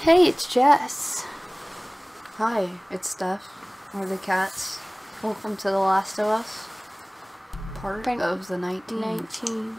Hey, it's Jess. Hi, it's Steph. We're the cats. Welcome to The Last of Us. Part Part of the 19. 19.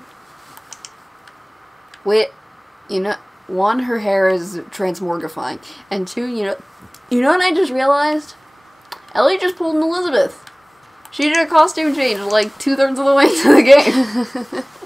Wait, you know, one, her hair is transmorgifying, and two, you know, you know what I just realized? Ellie just pulled an Elizabeth. She did a costume change like two thirds of the way to the game.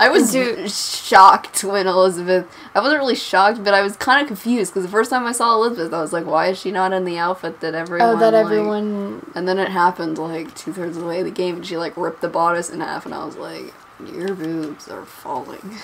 I was Dude. shocked when Elizabeth. I wasn't really shocked, but I was kind of confused because the first time I saw Elizabeth, I was like, "Why is she not in the outfit that everyone?" Oh, that like- everyone. And then it happened like two thirds of the way of the game, and she like ripped the bodice in half, and I was like, "Your boobs are falling."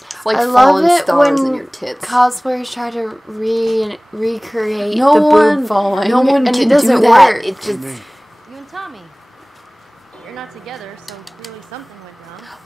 It's like I love fallen it stars in when your tits. cosplayers try to re recreate no the one, boob falling. no one and can it doesn't do that. work. It just You and Tommy. You're not together, so clearly something went wrong.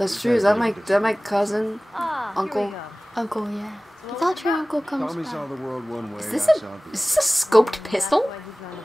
That's true. Is that my is that my cousin? Ah, Uncle. Here we go. Uncle, yeah. So I thought your uncle comes Tommy saw the world one way. Is this I a saw the is this a scoped pistol? That's why he's on the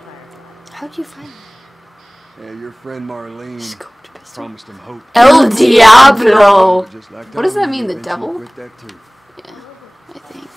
fire. How'd you find it? Yeah, your friend Marlene Scoped pistol. promised him hope. El Diablo. Like What does that mean, the devil? that. Yeah, I think.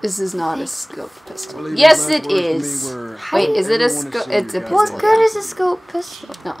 This is not a scoped pistol. Yes, last it words to me is. were, Wait, is it a "Everyone is sco- so it's a your pistol. What good is a scope pistol? No,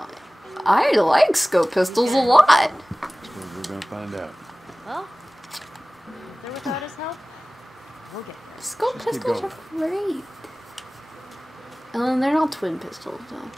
I like scope pistols a lot. Suppose we're gonna find out. Well, they're without his help. We'll get there. Scope Just pistols are great. And they're not twin pistols, though.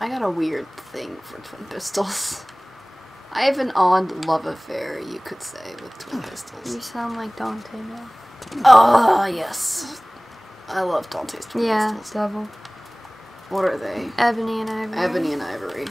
I got a weird thing for twin pistols. I have an odd love affair, you could say, with twin pistols. You sound like Dante now. Oh, yes. I love Dante's twin Yeah, pistols. devil. What are they? Ebony and Ivory. Ebony and Ivory.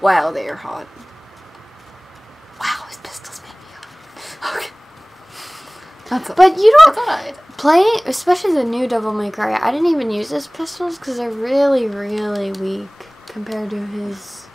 Wow, they are hot. Wow, his pistols make me hot. Okay. That's a, But you don't play, especially the new Devil May Cry. I didn't even use his pistols because they're really, really weak compared to his.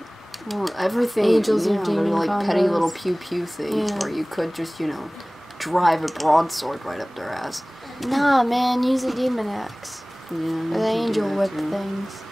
Well, everything. Angels of yeah, Demon like petty little pew pew things Yeah. where you could just, you know, drive a broadsword right up their ass. Nah, man, use a demon axe Yeah, or the angel that whip too. things. Is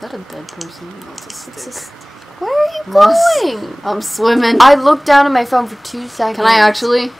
that a dead person? No, it's a stick. It's a stick. Where are you Must- going? I'm swimming. I looked down at my phone for two seconds. Can I actually?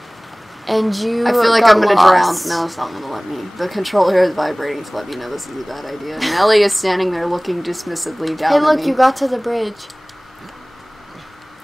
And you. I feel like got I'm gonna lost. drown. No, it's not gonna let me. The controller is vibrating to let me know this is a bad idea. And Ellie is standing there looking dismissively down Hey, at look, me. you got to the bridge.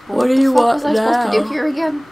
What, do the you fuck want was I supposed to do here again?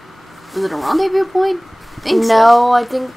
Was it a rendezvous point? Think so. no, I think.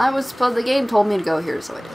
I was supposed. The game told me to go here, so I did.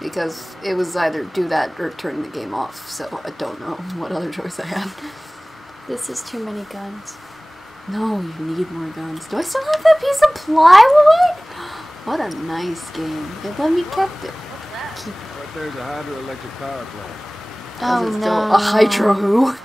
because it was either do that or turn the game off. So I don't know what other choice I had. This is too many guns. No, you need more guns. Do I still have that piece of plywood? What a nice game. It let me kept it. Right there's a hydroelectric power plant. Oh Is it no. still a hydro who?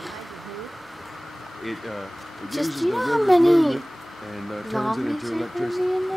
It uh, it Just uses you the know how many movement and uh, turns it into electricity. in?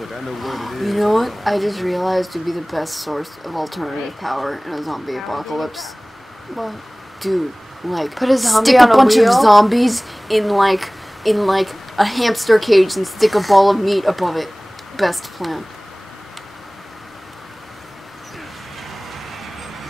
Look, I know what it is. You know what? I just realized would be the best source of alternative power in a zombie apocalypse. What? Dude, like Put a zombie stick on a a bunch wheel? of zombies in like in like a hamster cage and stick a ball of meat above it. Best plan.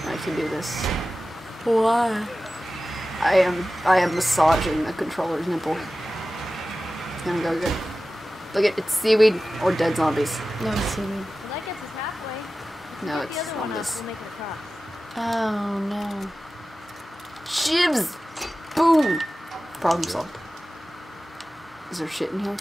I can do this. Why? I am I am massaging the controller's nipple. It's gonna go good. Look at it's seaweed or dead zombies. No seaweed. Well, that gets us halfway. No, Pick it's the other one up. zombies. We'll make it across. Oh no. Shivs! Boom! Problem solved. Is there shit in here?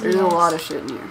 There's a lot of shit in here.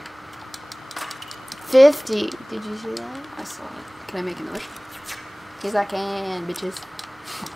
50. Did you see that? I saw it. Can I make another? Yes, I can, bitches.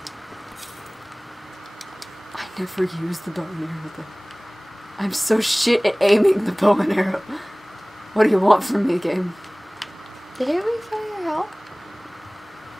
I never use the bow and arrow though. I'm so shit at aiming the bow and arrow. What do you want from me, game? Did it refill your help?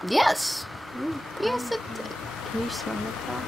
Yes. Mm. Yes, it did. Can you swim across?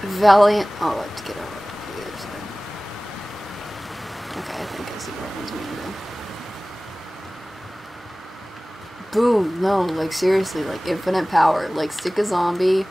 Valiant. Oh, I have to get over to the other side. Okay, I think I see where it wants me to go. Boom! No, like seriously, like infinite power. Like stick a zombie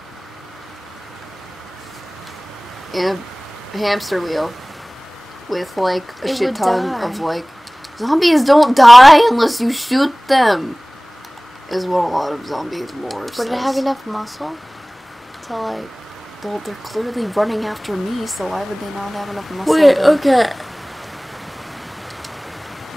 in a hamster wheel with like a It shit ton of like zombies don't die unless you shoot them. Is what a lot of zombies lore Would says. it have enough muscle to like Well, they're clearly running after me, so why would they not have enough muscle? Wait, okay.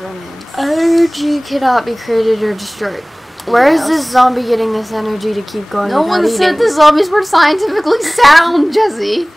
Romance. Energy cannot be created or destroyed. Where is Yes. this zombie getting this energy to keep going? no one said eating? the zombies were scientifically sound, Jesse.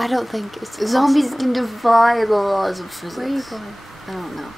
I don't think it's Zombies possible. can defy the laws of physics. Where are you going? I don't know.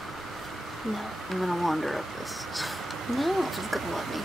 No. I'm gonna wander up this. No. If it's gonna let me.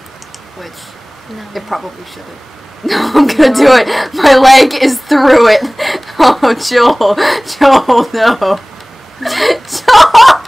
Which No. it probably shouldn't. No, I'm gonna do it. My leg is through it. Oh, Joel. Joel, no. Joel!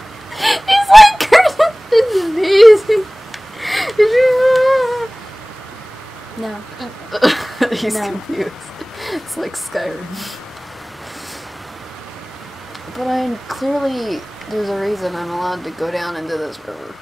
He's like Curtis. This is amazing. No. He's No. confused. It's like Skyrim. But I clearly there's a reason I'm allowed to go down into this river.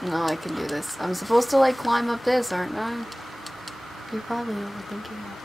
No, I can do this. I'm supposed to like climb up this, aren't I? You're probably overthinking it.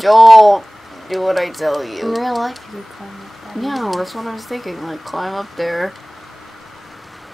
Joel, do what I tell you. In real life, you could climb up that. No, that's what I was thinking. Like climb up there.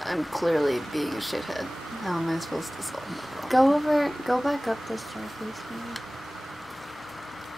I'm clearly being a shithead. How am I supposed to solve my problem? Go over. Go back up this staircase. maybe.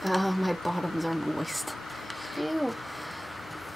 Oh, my bottoms are moist. Ew.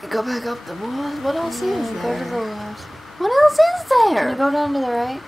Go back up the wall. What else Yeah, is Go there? to the left. What else is there? Can you go down to the right?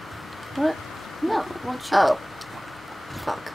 What? No. Once you. Oh. Fuck.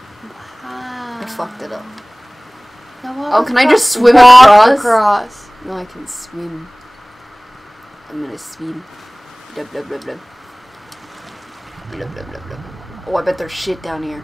Wow. I fucked it up. Oh, can I just swim across? across? No, I can swim. I'm gonna swim. Blah, blah, blah, blah. Blah, blah, blah, blah. Oh, I bet there's shit down here.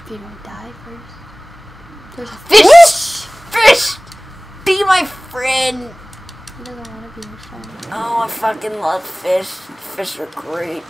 If you don't die first. There's a Fish! Fish! Be my friend! He doesn't want to be your friend. Oh, I fucking love fish. Fish are great.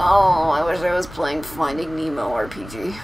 Oh, I wish I was playing Finding Nemo RPG.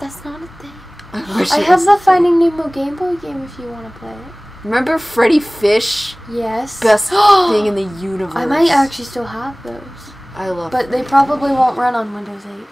That's not a thing. I wish I have the. Finding Nemo Game Boy game if you want to play it. Remember Freddi Fish? Yes. Best thing in the universe. I might actually still have those, I love. but they probably won't run on Windows 8.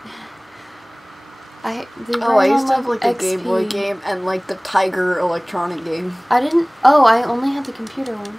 I Oh, I used to have like a XP. Game Boy game and like the Tiger electronic game. I didn't. Oh, I only had the computer one.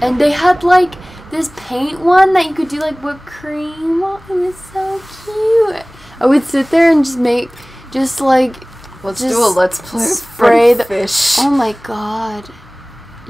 And they had like this paint one that you could do like whipped cream. on. It was so cute. I would sit there and just make, just like, Let's Just do a let's play spray the- Fish. oh my god.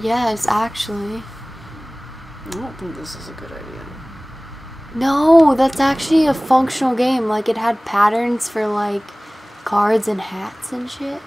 Yes, actually. I don't think this is a good idea. No, that's actually a functional game. Like it had patterns for like cards and hats and shit.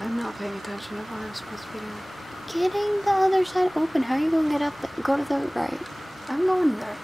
I'm not paying attention to what I'm supposed to be doing. Getting the other side open. How are you gonna get up there? Go to the right. I'm going there.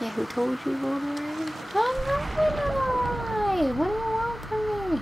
Yeah, who told you go to the right? I'm going to the right. What do you want from me?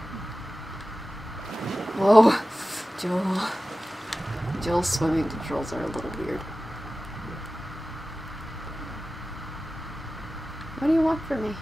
Whoa, Joel. Joel's swimming controls are a little weird. What do you want from me?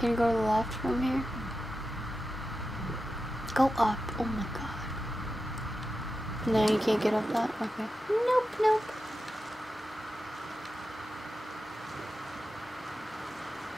Can you go to the left from here? Go up. Oh my god. No, you can't get up that? Okay. Nope, nope.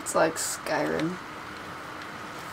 It's like Skyrim.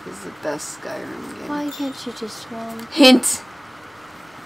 This is the best Skyrim game. Why can't you just swim? Hint!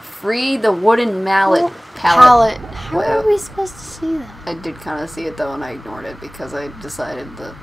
Free the wooden mallet Well, pallet. Palette. How Wow. are we supposed to see that? I did kind of see it though, and I ignored it because I decided that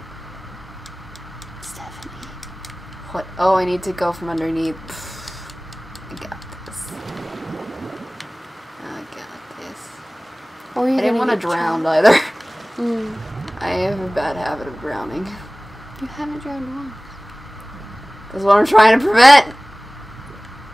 Stephanie. what? Oh, I need to go from underneath. I got this. I got this. Or you I didn't want to drown either. Mm. I have a bad habit of drowning. You haven't drowned once. That's what I'm trying to prevent.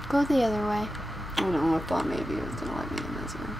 Go the other way. I don't know. I thought maybe it was gonna let me in this one.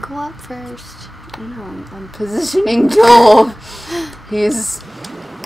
Go up first. I know. I'm, I'm positioning Joel. he's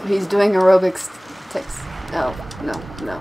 he's doing aerobics. Ticks. No, no, no.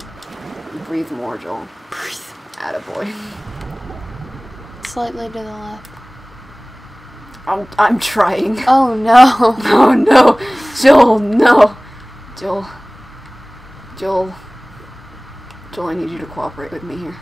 Breathe more, Joel. Breathe. Attaboy. Slightly to the left. I'm I'm trying. Oh no. Oh no, Joel, no, Joel, Joel, Joel. I need you to cooperate with me here.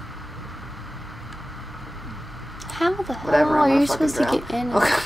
How the hell Whatever. are I'm gonna you supposed to get in? Okay.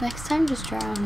Next time, just drown.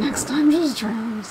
Next time, just drown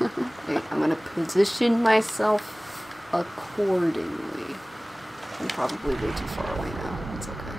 okay, I'm going to position myself accordingly. I'm probably way too far away now. It's okay.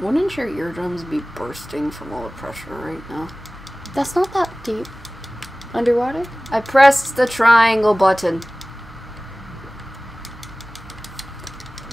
Wouldn't your eardrums be bursting from all the pressure right now? That's not that deep. Underwater? I pressed the triangle button.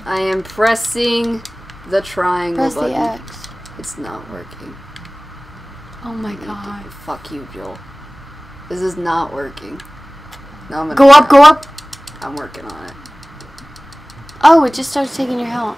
I am pressing the triangle Press button. The X. It's not working. Oh my need to- god. Fuck you, Joel. This is not working. No, I'm gonna Go up, go up. I'm working on it. Oh, it just starts taking your health.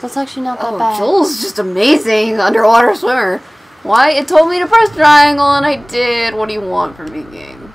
That's actually not that Oh, bad. Joel's just amazing underwater swimmer. Why? It told me to press triangle and I did. What do you want from me, game?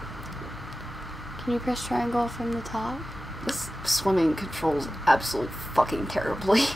Can you press triangle from the top? This swimming controls absolutely fucking terribly.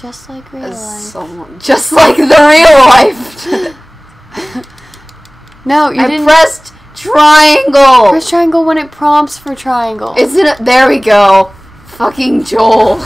Just like real life. someone, just like the real life. no, you I didn't pressed triangle. press triangle when it prompts for triangle. Isn't it? There we go. Fucking Joel.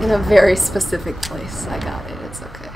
In a very specific place. I got it. It's okay.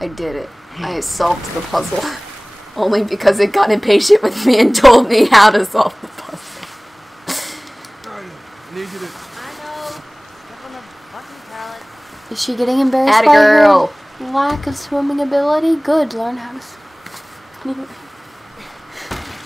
I did it. I solved the puzzle. Only because it got impatient with me and told me how to solve the puzzle. I need you to. I know. Step on the fucking pallet. Is she getting embarrassed Atta by girl. her lack of swimming ability? Good, learn how to swim.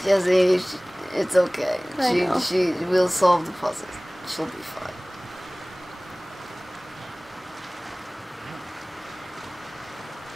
Jesse, sh- it's okay. I know. She she will solve the puzzle. She'll be fine.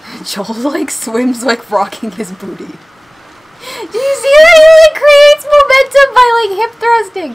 Joel like swims like rocking his booty. Do you see that? He like creates momentum by like hip thrusting.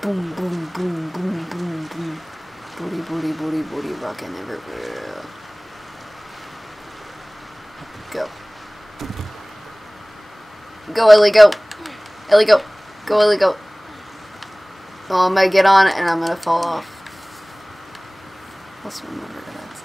Boom boom. Booty booty booty rocking everywhere. Go. Go, Ellie, go. Ellie, go. Go, Ellie, go. Oh, I'm gonna get on it and I'm gonna fall off. Let's remember that.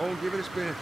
And give it a spin.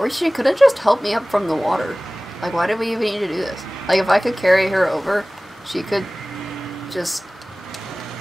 Or she could have just helped me up from the water. Like, why did we even need to do this? Like, if I could carry her over, she could just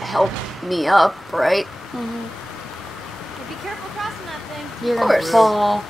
help me up, right? Mm-hmm. Hey, be careful crossing that thing. You're Of gonna course. fall.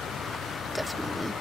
Definitely.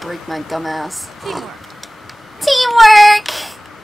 Break my dumb ass. Teamwork. Teamwork!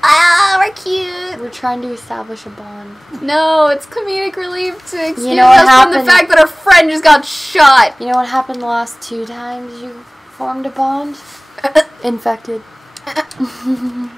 Ah, we're cute! We're trying to establish a bond. No, it's comedic relief to excuse know what us from the fact that our friend just got shot. You know what happened the last two times you formed a bond? Infected.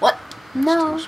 What? No.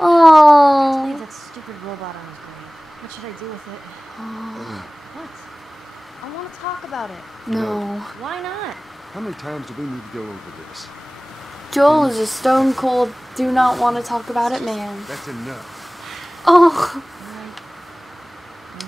Smart. Leave Oh. that stupid robot on his brain. What should I do with it? What? I want to talk about it. No. Why not? How many times do we need to go over this? Joel is a stone cold, do not want to talk about it man. That's enough. Oh.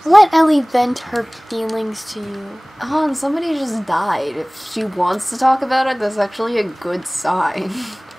Let Ellie vent her feelings to you. Han, somebody just died. If she wants to talk about it, that's actually a good sign.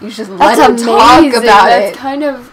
You should let That's him amazing. talk about That's it. That's kind of.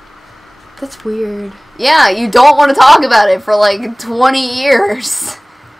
That's weird. Yeah, you don't want to talk about it for like 20 years.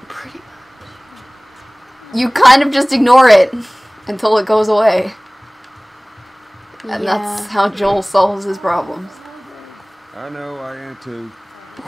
Pretty. much. You kind of just ignore it until it goes away. And that's how Joel solves his problems. I know, I am too.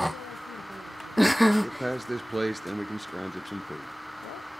Get past this place, then we can scrounge up some food.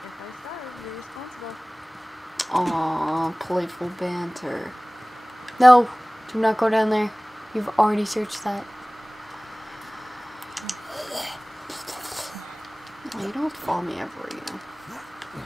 If I started, you're responsible. Aw, playful banter. No, do not go down there. You've already searched that. Oh, you don't follow me ever, you know.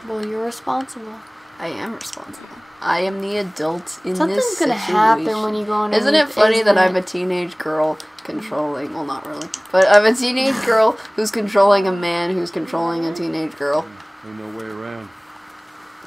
Well, you're responsible. I am responsible. I am the adult in Something's this gonna happen when you go on. Isn't it funny that I'm a a teenage girl controlling? Well, not really, but I'm a teenage girl who's controlling a man who's controlling a teenage girl. Ain't no way around.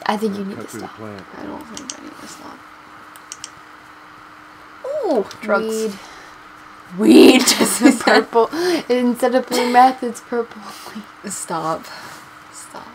I think you need to through the stop. plant. I don't think I need to stop. Ooh, drugs. Weed. Weed. Just It's purple. Instead of blue meth, it's purple. Stop. Stop.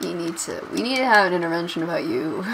You need to. We need to have an intervention about you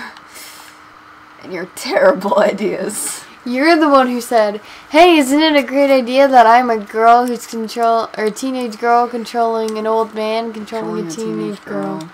and your terrible ideas. You're the one who said, "Hey, isn't it a great idea that I'm a girl who's control or a teenage girl controlling an old man controlling, a teenage, girl.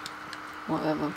Whatever.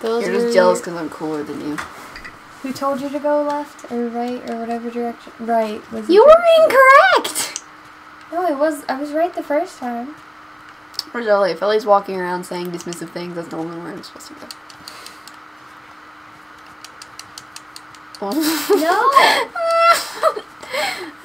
Those You're just jealous because I'm cooler than you. Who told you to go left or right or whatever direction? Right. Was You it- were incorrect! No, I was. I was right the first time. Where's Ellie? If Ellie's walking around saying dismissive things, that's normally where I'm supposed to go. No,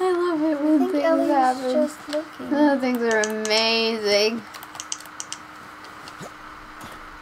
I love it when I think things Ellie's just looking. Oh, things are amazing.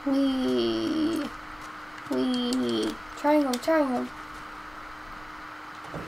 Wee. Wee. Triangle, triangle.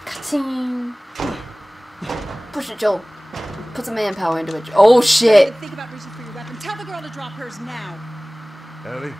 Ka-ting. Push it, Joel. Put some manpower into it. Oh shit. Think about reaching for your weapon. Tell the girl to drop hers now. Ellie?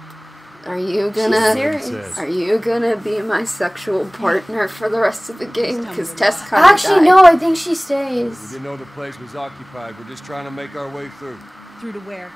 Are you gonna serious. Are you gonna be my sexual partner for the rest of the game? Because Tess kind of Actually, no, I think she stays. We stays. didn't know the place was occupied. We're just trying to make our way through. Through to where?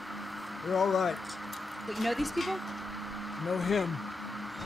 We're all right. But you know these people? Know him.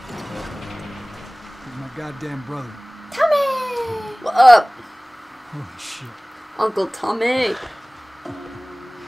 He's my goddamn brother. Tommy! What up, Holy shit. Uncle Tommy?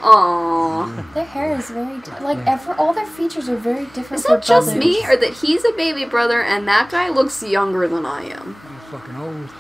Aww. Their hair is very di- like ever. All their features are very different. Is for that just brothers. me, or that he's a baby brother and that guy looks younger than I am? You're fucking old.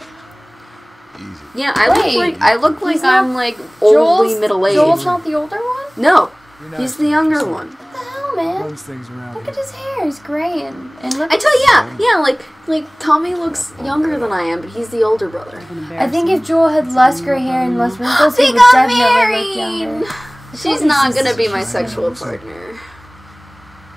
Easy. Yeah, I look like I look like I'm like oldly middle aged. Joel's not the older one. No, he's the younger just one. What the hell, man? Runs things around Look here. at his hair. He's graying. And look. I at tell you, yeah, yeah, like like Tommy looks younger than I am, but he's the older brother. I think if Joel had less gray hair and less wrinkles, he would got definitely look younger. She's you not gonna be my sexual nice. partner.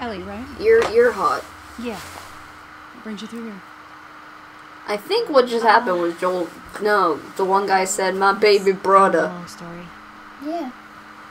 Ellie, right? You're you're hot. Yeah. What brings you through here? I think what just happened was Joel. No, the one guy said my baby brother. Oh, Long story. Yeah.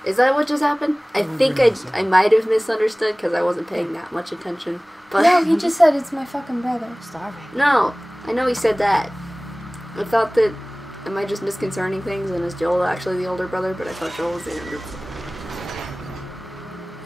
Is that what just happened? I Don't think I. I might have misunderstood because I wasn't paying that much attention. But No, he just said it's my fucking brother. Starving. No, I know he said that. I thought that. Am I just misconcerning things? And is Joel actually the older brother? But I thought Joel was the younger. brother.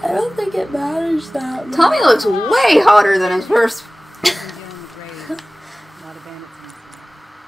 I don't think it matters that much. Tommy looks way hotter than his first. It's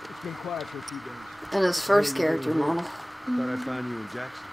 It's been quiet for a few days. Than his first character model. Thought I'd find you in Jackson.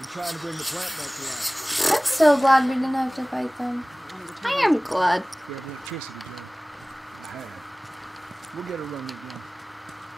We're trying to bring the plant back to life. I'm so glad we didn't have to fight them. I am glad. We have electricity, Joe. I have. We'll get it running again.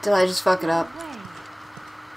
Did I just fuck it up? Way.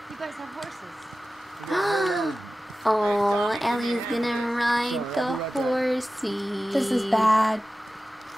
You guys have horses. Oh, Ellie's gonna ride the horsey. This is bad.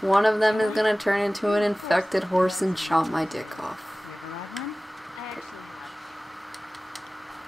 One of them is gonna turn into an infected horse and chop my dick off. You ever ride one? I actually have.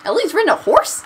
Ellie's ridden a horse?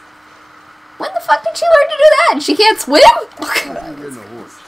Fuck did she learn to do that? And she can't swim? You've ridden a horse.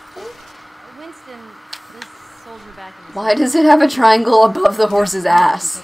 Winston, this soldier back in the Why does it have a triangle above the horse's ass?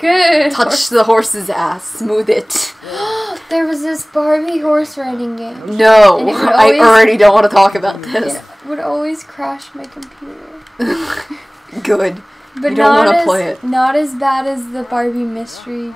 Good. Touch the horse's ass. Smooth it. There was this Barbie horse riding game. No, I already don't want to talk about this. It would always crash my computer. Good. But You don't wanna play it. not as bad as the Barbie Mystery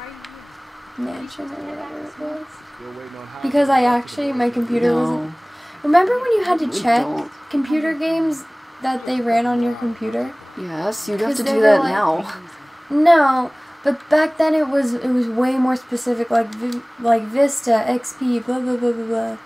Mansion or whatever it was. Still waiting on how Because I actually my computer wasn't. Remember when you had to We check don't. computer games that they ran on your computer? Yes, you'd have 'Cause to do that like- now. No, but back then it was it was way more specific, like like Vista, XP, blah blah blah blah blah.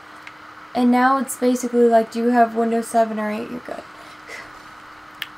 And now it's basically like, do you have Windows 7 or 8? You're good.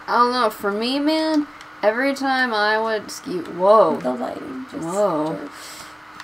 I don't know. For me, man, every time I would excuse, whoa, The lighting just. Whoa. dirt.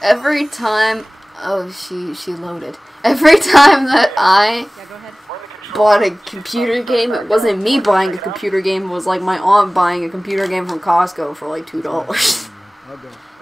Every time, oh, she she loaded. Every time that I Yeah, bought a computer game, it wasn't me buying a computer game. It was like my aunt buying a computer game from Costco for like two dollars.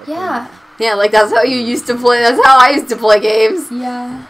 Yeah, yeah, like that's how you used to play. That's how I used to play games. yeah.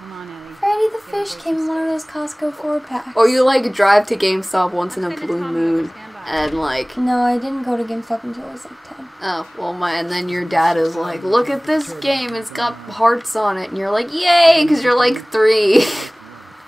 Come on, Ellie. Freddy the Fish came in one of those Costco four packs. Or you like drive to GameStop once in a blue moon and like No, I didn't go to GameStop until I was like 10. Oh, well, my, and then your dad is like, look at this game, it's got hearts on it. And you're like, yay, because you're like three.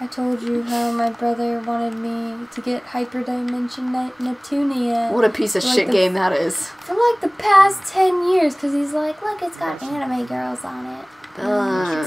I told you how my brother wanted me to get Hyperdimension Ni- Neptunia what a piece of Like shit the- game that is. for like the past 10 years because he's like, look, it's got anime girls on it. Uh,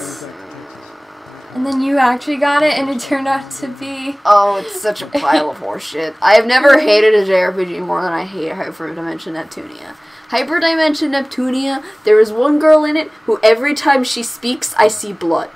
And then you actually got it and it turned out to be. oh, it's such a pile of horseshit. I have never hated a JRPG more than I hate Hyperdimension Neptunia. Hyperdimension Neptunia, there is one girl in it who every time she speaks, I see blood.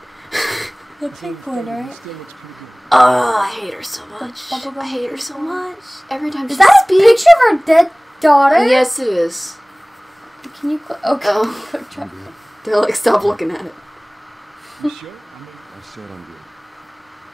The pink one, right? Still looks pretty good. Oh, I hate her so much. I hate her so much. Every time Is she that a picture of her dead daughter? Yes, it is. Can you. Okay. Oh. They're like, stop looking at it. You sure? I mean,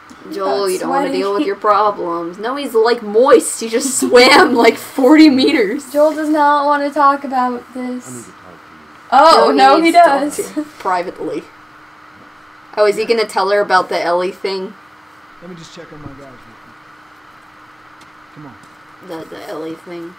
I said Joel, you don't want to deal with your problems. No, he's like moist. He just swam like 40 meters. Joel does not want to talk about I need this. to talk to you. Oh, no, he needs to does. Privately. Oh, is he gonna tell her about the Ellie thing? Let me just check on my guys real quick. Come on. The the Ellie thing.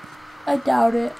I doubt it.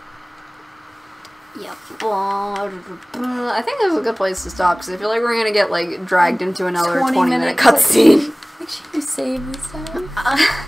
Yep. I think this is a good place to stop because I feel like we're gonna get like dragged into another 20 20, minute minute cutscene. Make sure you save this time. Uh,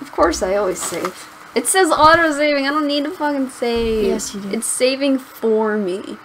of course, I always save. It says auto saving. I don't need to fucking save. Yes, you do. It's saving for me.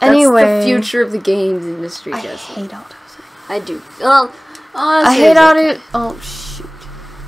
That's Anyway. the future of the games industry, I Jesse. hate autosave. I do. Well, I hate auto. Oh shoot.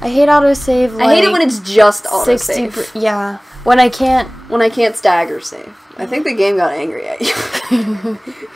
I hate autosave. Like I hate it when it's just auto save. Yeah. When I can't. when I can't stagger save. I think the game got angry at you.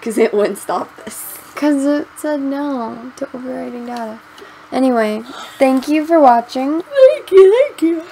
Because it wouldn't stop this. Cause it said no to overwriting data. Anyway, thank you for watching. Thank you, thank you.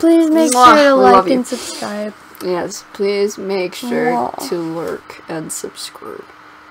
Please make Mwah, sure to like and subscribe. Yes, please make sure Mwah. to lurk and subscribe.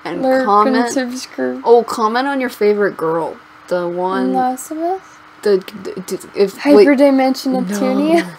And Lurk comment. and subscribe. oh, comment on your favorite girl. The one. Last of Us. The, the, the- if Hyperdimension Neptunia. No.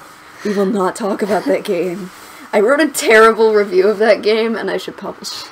we will not talk about that game. I wrote a terrible review of that game, and I should publish.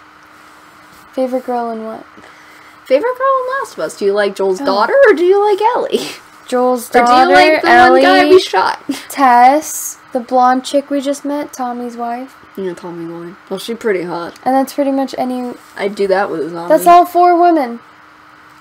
Favorite girl in what? Favorite girl in Last of Us? Do you like Joel's Oh. daughter, or do you like Ellie? Joel's daughter, Or do you like the Ellie, one guy we shot? Tess, the blonde chick we just met, Tommy's wife, Yeah, Tommy Lloyd. Well, she's pretty hot. and that's pretty much any. I'd do that with a zombie. That's all four women.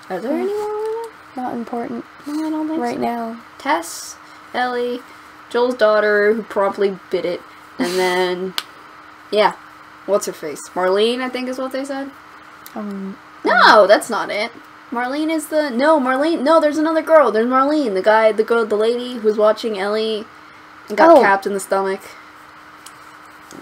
Are there any more women? Not important No, I don't think right so. now. Tess, Ellie, Joel's daughter, who promptly bit it, and then, yeah, what's her face? Marlene, I think is what they said. Um, No, that's not it. Marlene is the no Marlene. No, there's another girl. There's Marlene, the guy, the girl, the lady who's watching Ellie and got Oh. capped in the stomach.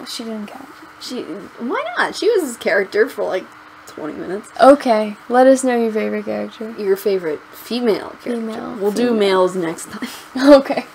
she didn't count. She, why not? She was his character for like 20 minutes. Okay, let us know your favorite character. Your favorite female character. Female, We'll do males next time. Okay.